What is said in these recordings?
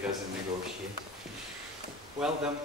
doesn't negotiate. Well, then,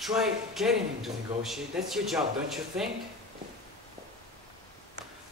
try getting him to negotiate. That's your job, don't you think?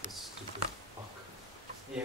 This stupid fuck. Yeah.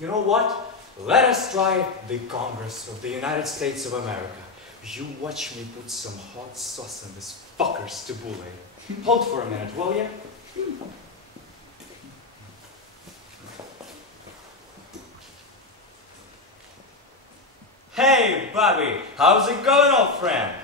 You know what? Let us try the Congress of the United States of America. You watch me put some hot sauce on this fuckers to bully. Hold for a minute, will you? Hey, Bobby, how's it going, old friend?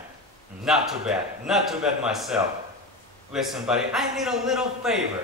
Not too bad, not too bad myself. Listen, buddy, I need a little favor.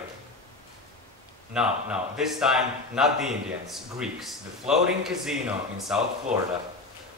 No, no, this time not the Indians, Greeks, the floating casino in South Florida.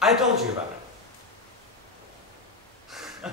I told you about it.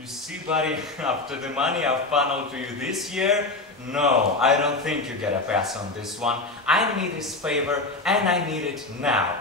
you see, buddy, after the money I've funneled to you this year, no, I don't think you get a pass on this one. I need this favor, and I need it now.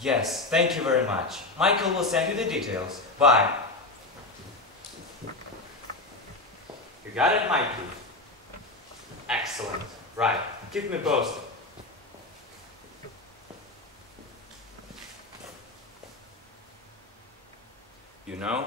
Yes, thank you very much. Michael will send you the details. Bye. You got it, Mikey? Excellent. Right. Keep me posted. You know,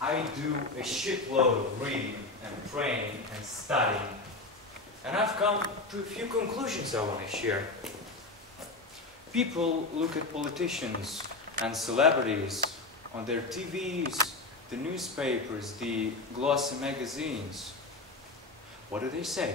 I do a shitload of reading and praying and studying, and I've come to a few conclusions I want to share. People look at politicians and celebrities on their TVs, the newspapers, the glossy magazines. What do they say?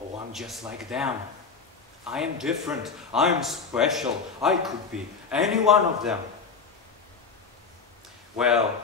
Oh, I'm just like them. I am different. I am special. I could be any one of them. Well,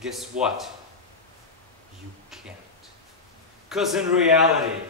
guess what? You can't. Because in reality,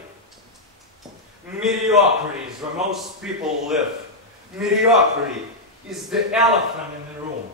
mediocrity is where most people live. Mediocrity is the elephant in the room.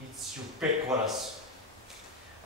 It's ubiquitous.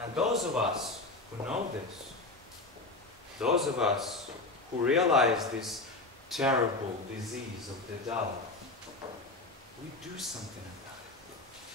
And those of us who know this, those of us who realize this terrible disease of the dollar, we do something about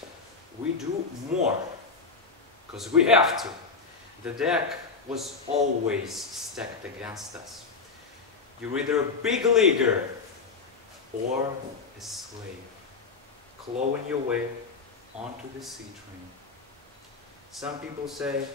it. We do more, because we have to. The deck was always stacked against us. You're either a big leaguer or a slave, clawing your way onto the sea train. Some people say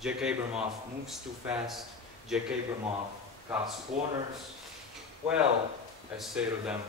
Jack Abramoff moves too fast, Jack Abramoff cuts corners. Well, I say to them,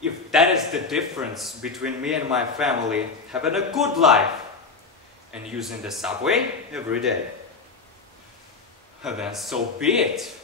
if that is the difference between me and my family having a good life and using the subway every day, then so be it.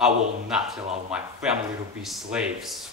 I will not allow my family to be slaves.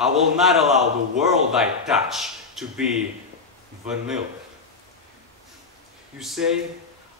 I will not allow the world I touch to be vanilla. You say,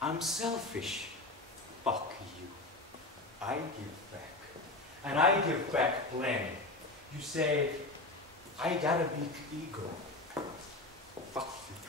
I'm selfish. Fuck you. I give back. And I give back plenty. You say, I got a big ego. Fuck you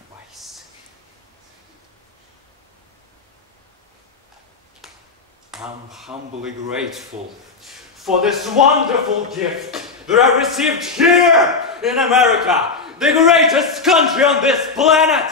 I'm humbly grateful for this wonderful gift that I received here in America, the greatest country on this planet.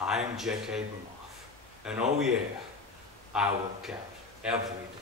I'm Jack Abramoff, and oh yeah, I will count every day.